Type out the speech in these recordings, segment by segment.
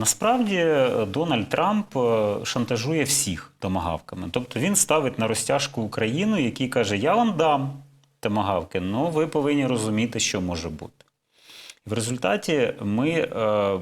Насправді е, Дональд Трамп е, шантажує всіх томагавками. Тобто він ставить на розтяжку Україну, який каже: Я вам дам томагавки, але ви повинні розуміти, що може бути. В результаті ми е,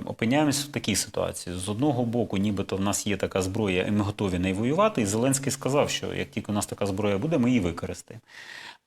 опиняємося в такій ситуації. З одного боку, нібито в нас є така зброя, і ми готові нею воювати. І Зеленський сказав, що як тільки у нас така зброя буде, ми її використаємо.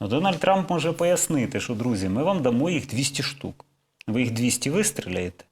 Ну, Дональд Трамп може пояснити, що друзі, ми вам дамо їх 200 штук. Ви їх 200 вистріляєте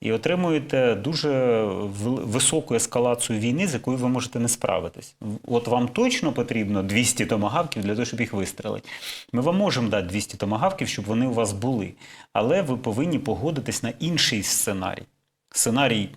і отримуєте дуже високу ескалацію війни, з якою ви можете не справитись. От вам точно потрібно 200 томагавків для того, щоб їх вистрелити. Ми вам можемо дати 200 томагавків, щоб вони у вас були. Але ви повинні погодитись на інший сценарій. Сценарій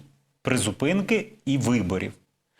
призупинки і виборів.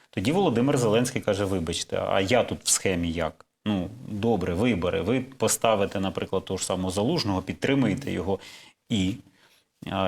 Тоді Володимир Зеленський каже: вибачте, а я тут в схемі як? Ну, добре, вибори. Ви поставите, наприклад, того ж самого залужного, підтримуєте його і.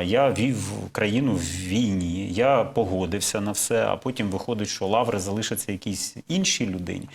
Я вів країну в війні, я погодився на все, а потім виходить, що лаври залишаться якійсь іншій людині.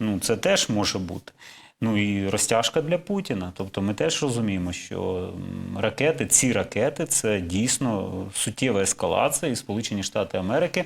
Ну, це теж може бути. Ну і розтяжка для Путіна. Тобто ми теж розуміємо, що ракети, ці ракети це дійсно суттєва ескалація, і Сполучені Штати Америки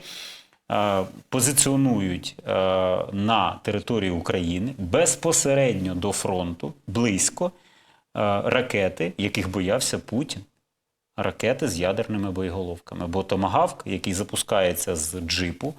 е, позиціонують е, на території України безпосередньо до фронту, близько е, ракети, яких боявся Путін ракети з ядерними боєголовками. Бо томагавк, який запускається з джипу,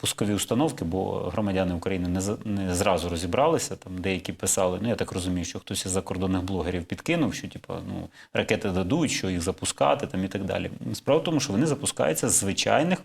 пускові установки, бо громадяни України не, не зразу розібралися. Там деякі писали, ну я так розумію, що хтось із закордонних блогерів підкинув, що типу, ну, ракети дадуть, що їх запускати там, і так далі. Справа в тому, що вони запускаються з звичайних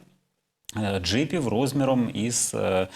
е, джипів розміром із е,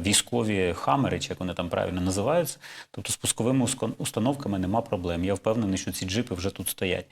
військові хамери, чи як вони там правильно називаються. Тобто з пусковими установками нема проблем. Я впевнений, що ці джипи вже тут стоять.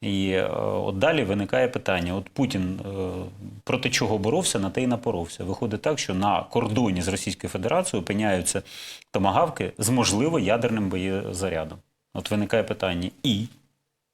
І е, от далі виникає питання: от Путін е, проти чого боровся, на те й напоровся. Виходить так, що на кордоні з Російською Федерацією опиняються томагавки з можливо ядерним боєзарядом. От виникає питання і.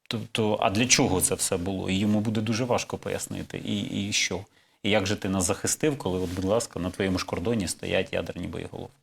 Тобто, а для чого це все було? І йому буде дуже важко пояснити. І, і що? І як же ти нас захистив, коли, от, будь ласка, на твоєму ж кордоні стоять ядерні боєголовки?